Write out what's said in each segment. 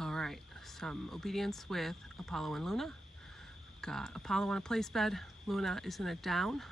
All right, some obedience with Apollo and Luna. Got Apollo on a place bed, Luna is in a down.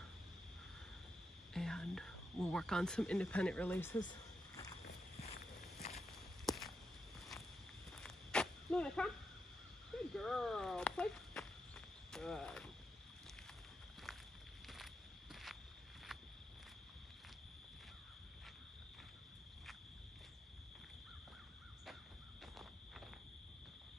And we'll work on some independent releases. Luna, come. Good girl. Play. Good.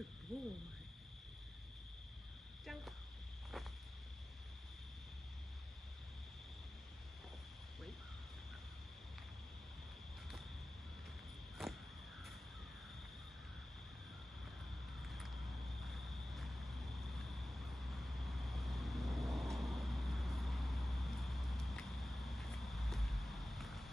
Good boy. Down. Wait.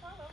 Hello.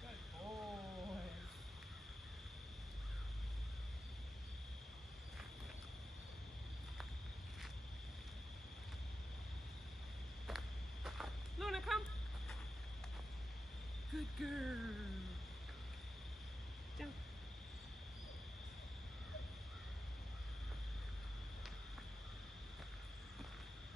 Good boy. Luna, come. Good girl. Down.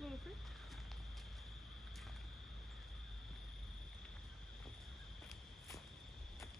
Luna, free.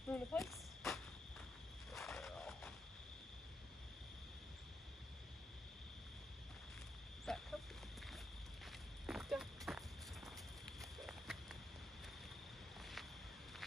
Luna, place. Back, come. Down.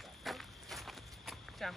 Back, come. Down.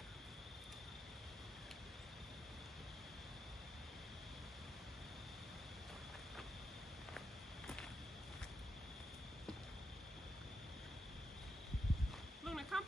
Luna, come.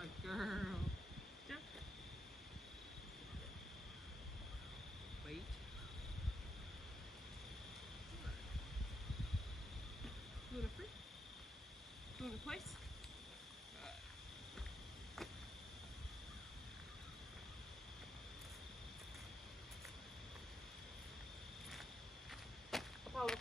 Good girl. Down. Wait. Luna free. Luna place.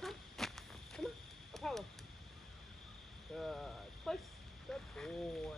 Come. Come on. Apollo. Good place. Good boy.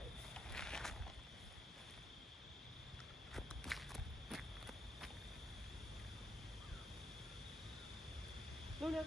Luna.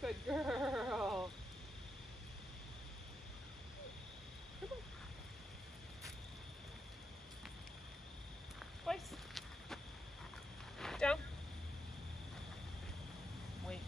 Good girl. Come on. Place. Down. Wait.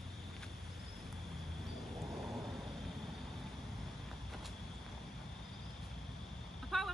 Apollo.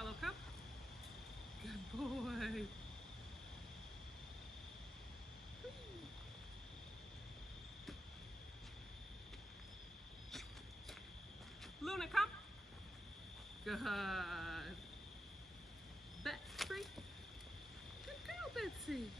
Apollo, come. Good boy. Luna, come. Good. Betsy. Good girl, Betsy.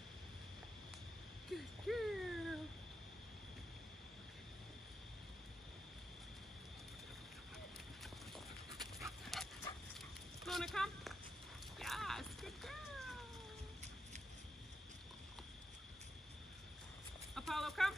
Good girl. Luna, come. Yes, good girl. Apollo, come.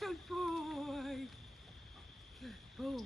Good boy. Good boy.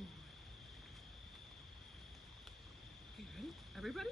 Okay, ready? Everybody?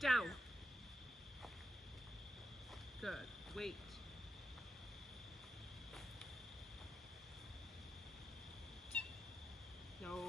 Down. Good. Wait. No.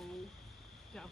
Down.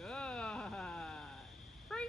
Good. Free.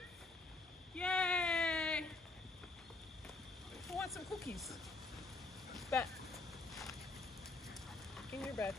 Yay. Who wants some cookies? Bet. In your bed.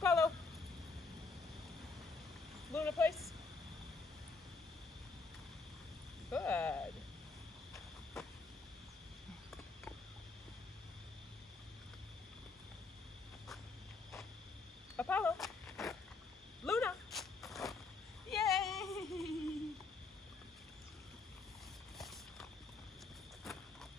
Apollo. Luna place. Good. Apollo.